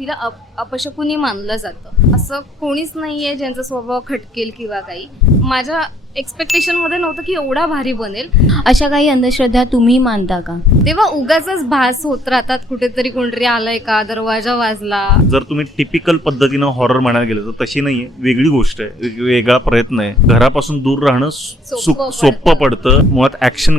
तिला अप अपशकुनी मानलं जातं. असं कोणीच नाहीये ज्यांचा स्वभाव खटकेल किंवा काही. माझ्या एक्सपेक्टेशनमध्ये नव्हतं की एवढा भारी बनेल. अशा काही अंधश्रद्धा तुम्ही मानता का? तेव्हा उगाच भास होत राहतात. कुठेतरी कोणतरी आलंय का? दरवाजा वाजला. जर तुम्ही टिपिकल पद्धतीनं हॉरर म्हणायला गेलं तर तशी नाहीये. वेगळी गोष्ट आहे. वेग- वेगळा प्रयत्न आहे. घरापासून दूर राहणं सु- सोपं सोपं पडतं. मुळात ऍक्शन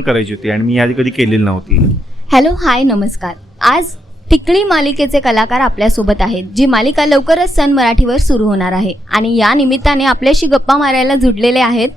करायची होती आणि मी आधी कधी केलेली नव्हती. हॅलो हाय नमस्कार. आज टिकळी मालिकेचे कलाकार आपल्यासोबत आहेत जी मालिका लवकरच सन मराठीवर सुरू होणार आहे. आणि या निमित्ताने आपल्याशी गप्पा मारायला जुडलेले आहेत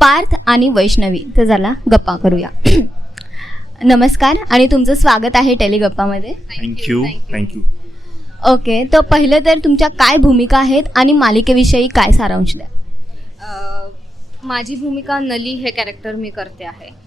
पार्थ आणि वैष्णवी. तर चला गप्पा करूया. नमस्कार आणि तुमचं स्वागत आहे टेलिगप्पामध्ये. थँक्यू थँक्यू ओके तर पहिलं तर तुमच्या काय भूमिका आहेत आणि मालिकेविषयी काय सारांश द्या? अं, माझी भूमिका नली हे कॅरेक्टर मी करते आहे.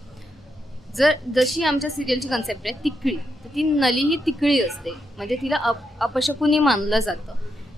जर जशी आमच्या सिरियलची कन्सेप्ट आहे तिकळी तर ती नली ही तिकळी असते. म्हणजे तिला अप अपशकुनी मानलं जातं.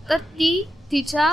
तर ती तिच्या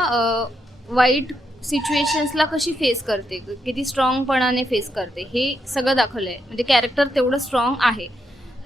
वाईट सिच्युएशन्सला कशी फेस करते? किती स्ट्रॉंगपणाने फेस करते? हे सगळं दाखवलं आहे म्हणजे कॅरेक्टर तेवढं स्ट्रॉंग आहे.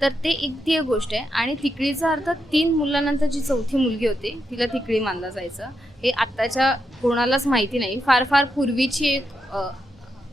तर ते एक ती एक गोष्ट आहे. आणि तिकळीचा अर्थ तीन मुलांनंतर जी चौथी मुलगी होती तिला तिकळी मानलं जायचं. हे आत्ताच्या कोणालाच माहिती नाही. फार फार पूर्वीची एक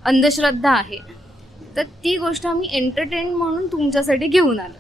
अंधश्रद्धा आहे. तर ती गोष्ट आम्ही एंटरटेन म्हणून तुमच्यासाठी घेऊन आलो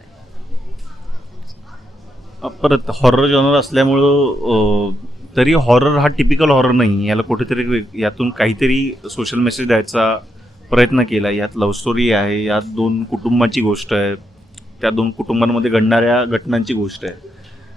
परत हॉरर जॉनर असल्यामुळं तरी हॉरर हा टिपिकल हॉरर नाही. याला कुठेतरी वेग- यातून काहीतरी सोशल मेसेज द्यायचा प्रयत्न केला. यात लव्ह स्टोरी आहे यात दोन कुटुंबाची गोष्ट आहे त्या दोन कुटुंबांमध्ये घडणाऱ्या घटनांची गोष्ट आहे.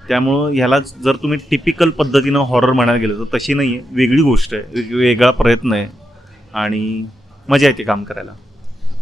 त्यामुळं ह्याला जर तुम्ही टिपिकल पद्धतीनं हॉरर म्हणायला गेलं तर तशी नाही आहे वेगळी गोष्ट आहे वेगळा प्रयत्न आहे आणि मजा येते काम करायला.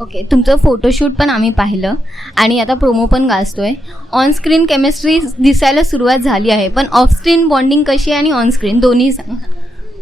ओके तुमचं फोटोशूट पण आम्ही पाहिलं. आणि आता प्रोमो पण गाजतोय. ऑन स्क्रीन केमिस्ट्री दिसायला सुरुवात झाली आहे पण ऑफ स्क्रीन बॉन्डिंग कशी आहे आणि ऑन स्क्रीन दोन्ही सांगा.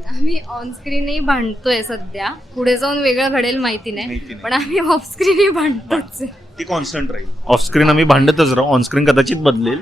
आम्ही ऑनस्क्रीनही भांडतोय सध्या. पुढे जाऊन वेगळं घडेल माहिती नाही माहिती नाही. पण आम्ही ऑफस्क्रीनही भांडतोच आहे. ती कॉन्स्टंट राहील. ऑफ स्क्रीन आम्ही भांडतच राहू. ऑन स्क्रीन कदाचित बदलेल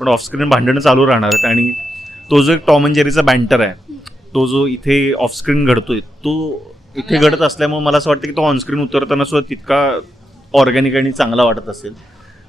पण ऑफ स्क्रीन भांडणं चालू राहणार आहेत. आणि तो जो एक टॉम अँड जेरीचा बँटर आहे तो जो इथे ऑफ स्क्रीन घडतोय तो इथे घडत असल्यामुळे मला असं वाटतं की तो ऑन स्क्रीन उतरताना सुद्धा तितका ऑर्गॅनिक आणि चांगला वाटत असेल.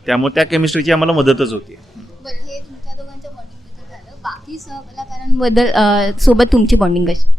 त्यामुळे त्या केमिस्ट्रीची आम्हाला मदतच होती. बरं हे तुमच्या दोघांच्या बॉन्डिंग झालं. बाकी सहकलाकारांबद्दल सोबत तुमची बॉन्डिंग कशी?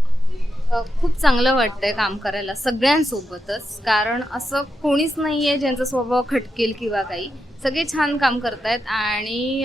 खूप चांगलं वाटतंय काम करायला सगळ्यांसोबतच. कारण असं कोणीच नाहीये ज्यांचा स्वभाव खटकेल किंवा काही. सगळे छान काम करतायत आणि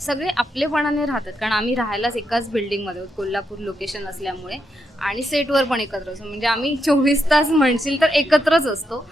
सगळे आपलेपणाने राहतात. कारण आम्ही राहायलाच एकाच बिल्डिंगमध्ये आहोत. कोल्हापूर लोकेशन असल्यामुळे. आणि सेटवर पण एकत्र असतो. म्हणजे आम्ही चोवीस तास म्हणशील तर एकत्रच असतो.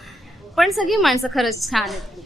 पण सगळी माणसं खरंच छान आहेत.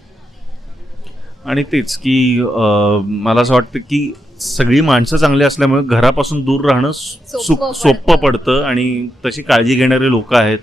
आणि तेच की मला असं वाटतं की सगळी माणसं चांगली असल्यामुळे घरापासून दूर राहणं सोपं पडतं. आणि तशी काळजी घेणारे लोक आहेत.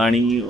आणि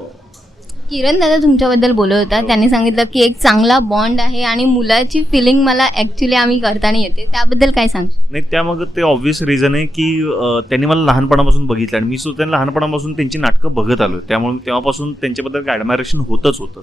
किरण दादा तुमच्याबद्दल बोलत होता. त्यांनी सांगितलं की एक चांगला बॉन्ड आहे आणि मुलाची फिलिंग मला ॲक्च्युली आम्ही करताना येते. त्याबद्दल काय सांग नाही त्यामागं ते ऑब्व्हियस रिझन आहे की अं, त्यांनी मला लहानपणापासून बघितलं आणि मी सुद्धा त्यांना लहानपणापासून त्यांची नाटकं बघत आलो. त्यामुळे तेव्हापासून त्यांच्याबद्दल ॲडमायरेशन होतच होतं.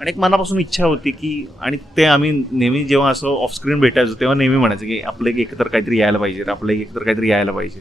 आणि एक मनापासून इच्छा होती की आणि ते आम्ही नेहमी जेव्हा असं ऑफस्क्रीन भेटायचो तेव्हा नेहमी म्हणायचं की आपलं एक एकत्र काहीतरी यायला पाहिजे आपलं एक एकत्र काहीतरी यायला पाहिजे.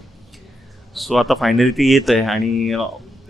सो आता फायनली ते येत आहे आणि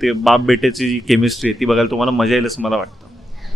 ते बाप बेट्याची जी केमिस्ट्री आहे ती बघायला तुम्हाला मजा येईल असं मला वाटतं.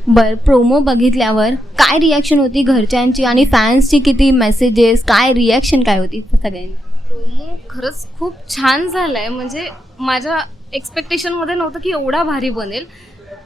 बर प्रोमो बघितल्यावर काय रिॲक्शन होती घरच्यांची आणि फॅन्सची किती मेसेजेस काय रिॲक्शन काय होती सगळ्यांची? प्रोमो खरंच खूप छान झालाय. म्हणजे माझ्या एक्सपेक्टेशनमध्ये नव्हतं की एवढा भारी बनेल.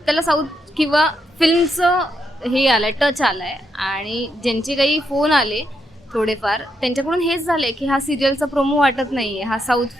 त्याला साऊथ किंवा फिल्मचं हे आलंय टच आलाय. आणि ज्यांचे काही फोन आले थोडेफार त्यांच्याकडून हेच झालंय की हा सिरियलचा प्रोमो वाटत नाहीये. हा साऊथ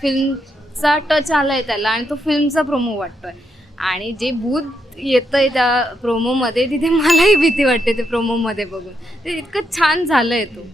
चा टच आलाय त्याला आणि तो फिल्मचा प्रोमो वाटतोय. आणि जे भूत येतंय त्या प्रोमोमध्ये तिथे मलाही भीती वाटते ते प्रोमोमध्ये बघून. ते इतकं छान झालंय तो.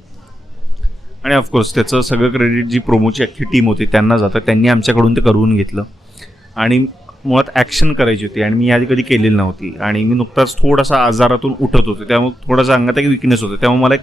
आणि ऑफकोर्स त्याचं सगळं क्रेडिट जी प्रोमोची अख्खी टीम होती त्यांना जातं. त्यांनी आमच्याकडून ते करून घेतलं. आणि मुळात ॲक्शन करायची होती आणि मी आधी कधी केलेली नव्हती. आणि मी नुकताच थोडासा आजारातून उठत होते. त्यामुळे थोडासा अंगात एक विकनेस होतं. त्यामुळे मला एक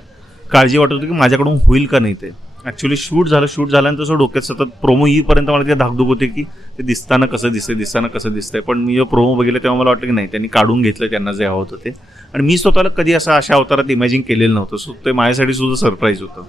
काळजी वाटत होती की माझ्याकडून होईल का नाही ते. ॲक्च्युली शूट झालं शूट झाल्यानंतर तसं डोक्यात सतत प्रोमो येईपर्यंत मला ते धाकधूक होते की ते दिसताना कसं दिसतंय दिसताना कसं दिसतंय. पण मी जेव्हा प्रोमो बघितलं तेव्हा मला वाटलं की नाही त्यांनी काढून घेतलं त्यांना जे हवं होतं ते. आणि मी स्वतःला कधी असं अशा अवतारात इमॅजिन केलेलं नव्हतं. सो ते माझ्यासाठी सुद्धा सरप्राईज होतं.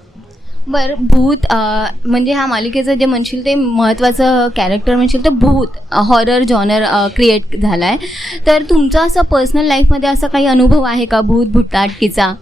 बर भूत म्हणजे ह्या मालिकेचं जे म्हणशील ते महत्त्वाचं कॅरेक्टर म्हणशील तर भूत हॉरर जॉनर क्रिएट झाला आहे तर तुमचा असं पर्सनल लाईफमध्ये असा काही अनुभव आहे का? भूत भुताटकीचा?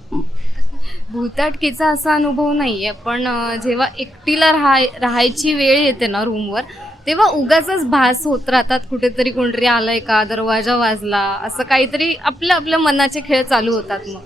भूताटकीचा असा अनुभव नाही आहे पण जेव्हा एकटीला राहाय राहायची वेळ येते ना रूमवर तेव्हा उगाच भास होत राहतात. कुठेतरी कोणतरी आलंय का? दरवाजा वाजला असं काहीतरी आपल्या आपल्या मनाचे खेळ चालू होतात मग.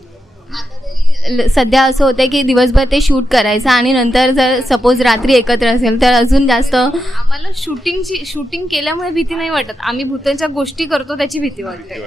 ल- सध्या असं होतं की दिवसभर ते शूट करायचं आणि नंतर जर सपोज रात्री एकत्र असेल तर अजून जास्त आम्हाला शूटिंगची शूटिंग केल्यामुळे भीती नाही वाटत. आम्ही भूतांच्या गोष्टी करतो त्याची भीती वाटते.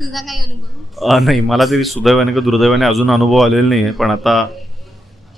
तुझा काय अनुभव? अ, नाही मला तरी सुदैवाने का दुर्दैवाने अजून अनुभव आलेला नाही आहे पण आता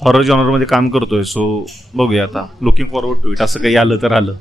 हॉरर जॉनरमध्ये काम करतोय सो बघूया आता. लुकिंग फॉरवर्ड टू इट असं काही आलं तर आलं.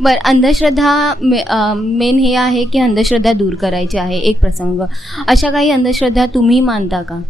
बरं अंधश्रद्धा मे मेन हे आहे की अंधश्रद्धा दूर करायची आहे एक प्रसंग. अशा काही अंधश्रद्धा तुम्ही मानता का?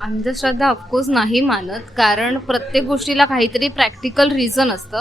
अंधश्रद्धा ऑफकोर्स नाही मानत कारण प्रत्येक गोष्टीला काहीतरी प्रॅक्टिकल रिझन असतं.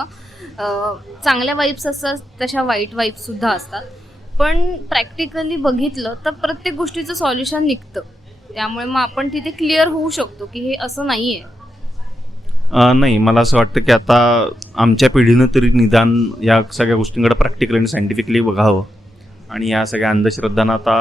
अं, चांगल्या वाईब्स असतात तशा वाईट वाईब्ससुद्धा असतात. पण प्रॅक्टिकली बघितलं तर प्रत्येक गोष्टीचं सॉल्युशन निघतं. त्यामुळे मग आपण तिथे क्लिअर होऊ शकतो की हे असं नाही आहे नाही मला असं वाटतं की आता आमच्या पिढीनं तरी निदान या सगळ्या गोष्टींकडे प्रॅक्टिकली आणि सायंटिफिकली बघावं. आणि या सगळ्या अंधश्रद्धांना आता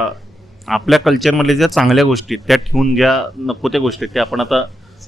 आपल्या कल्चरमधल्या ज्या चांगल्या गोष्टी आहेत त्या ठेवून ज्या नको त्या गोष्टी आहेत त्या आपण आता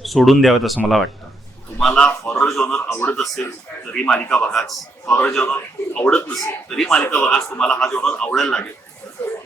सोडून द्याव्यात असं मला वाटतं. तुम्हाला हॉरर जॉनर आवडत असेल तरी मालिका बघाच. हॉरर जॉनर आवडत नसेल तरी मालिका बघाच. तुम्हाला हा जॉनर आवडायला लागेल.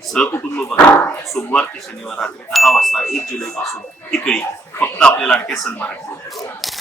सहकुटुंब बघा. सोमवार ते शनिवार रात्री दहा वाजता एक जुलै पासून टिकळी. फक्त आपल्या लाडक्या सन्मानात